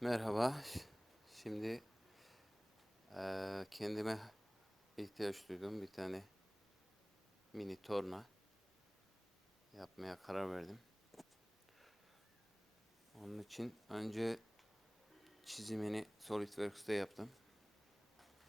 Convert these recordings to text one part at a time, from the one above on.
Merhaba. Şimdi eee, kendime ihtiyaç duyduğum bir tane mini torna yapmaya karar verdim. Onun için önce çizimini SolidWorks'ta yaptım.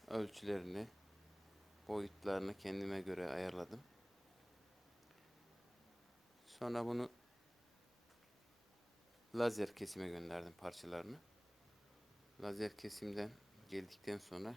Ölçülerini, boyutlarını kendime göre ayarladım. Sonra bunu lazer kesime gönderdim parçalarını. Lazer kesimden geldikten sonra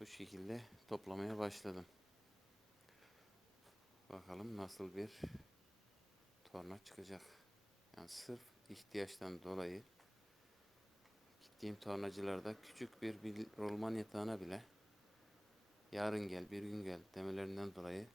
bu şekilde toplamaya başladım. Bakalım nasıl bir torna çıkacak. Yani sırf ihtiyaçtan dolayı gittiğim tornacılarda küçük bir bil- rolman yatağına bile yarın gel bir gün gel demelerinden dolayı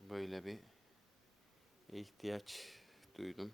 böyle bir ihtiyaç duydum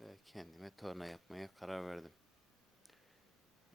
ve kendime torna yapmaya karar verdim.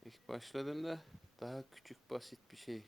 İlk başladığımda daha küçük basit bir şey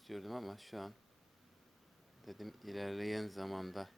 istiyordum ama şu an dedim ilerleyen zamanda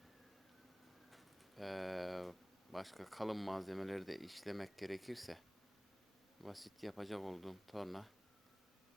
başka kalın malzemeleri de işlemek gerekirse basit yapacak olduğum torna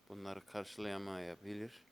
bunları karşılayamayabilir.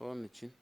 Onun için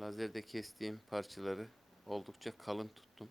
lazerde kestiğim parçaları oldukça kalın tuttum.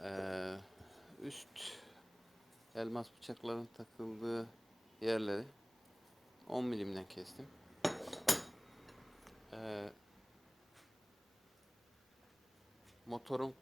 Eee, üst elmas bıçakların takıldığı yerleri 10 milimden kestim. Eee, motorun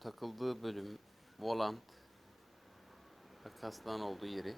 takıldığı bölüm, volant ve kasnağın olduğu yeri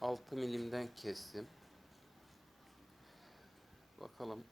6 milimden kestim. Bakalım.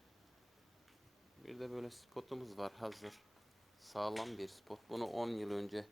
Bir de böyle spotumuz var hazır. Sağlam bir spot. Bunu 10 yıl önce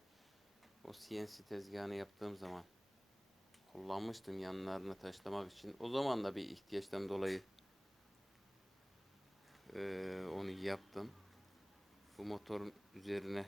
o CNC tezgahını yaptığım zaman kullanmıştım yanlarını taşlamak için. O zaman da bir ihtiyaçtan dolayı eee, onu yaptım. Bu motorun üzerine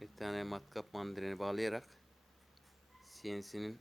bir tane matkap mandalini bağlayarak CNC'nin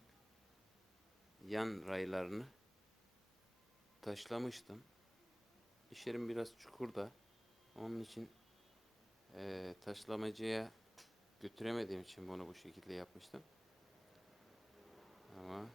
yan raylarını taşlamıştım. İş biraz çukurda. Onun için eee taşlamacıya götüremediğim için bunu bu şekilde yapmıştım. Ama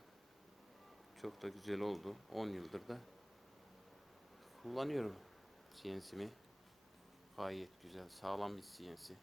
çok da güzel oldu. 10 yıldır da kullanıyorum CNC'mi. Gayet güzel, sağlam bir CNC.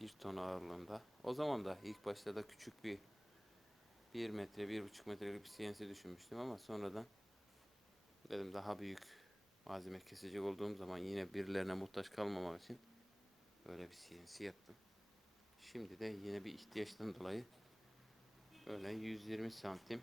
Bir ton ağırlığında. O zaman da ilk başta da küçük bir 1 metre, 1,5 metrelik bir CNC düşünmüştüm ama sonradan dedim daha büyük malzeme kesecek olduğum zaman yine birilerine muhtaç kalmamak için böyle bir CNC yaptım. Şimdi de yine bir ihtiyaçtan dolayı böyle 120 santim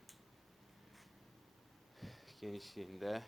genişliğinde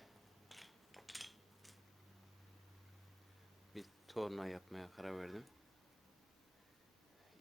bir torna yapmaya karar verdim.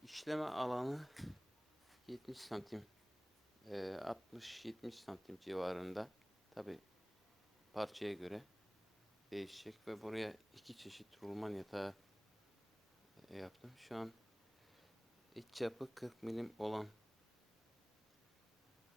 İşleme alanı 70 santim eee, 60-70 santim civarında tabi parçaya göre değişecek ve buraya iki çeşit rulman yatağı e, yaptım. Şu an iç çapı 40 milim olan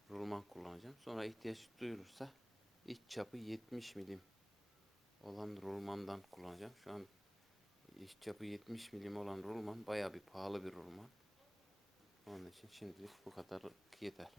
rulman kullanacağım. Sonra ihtiyaç duyulursa iç çapı 70 milim olan rulmandan kullanacağım. Şu an iç çapı 70 milim olan rulman bayağı bir pahalı bir rulman. Onun için şimdilik bu kadar yeter.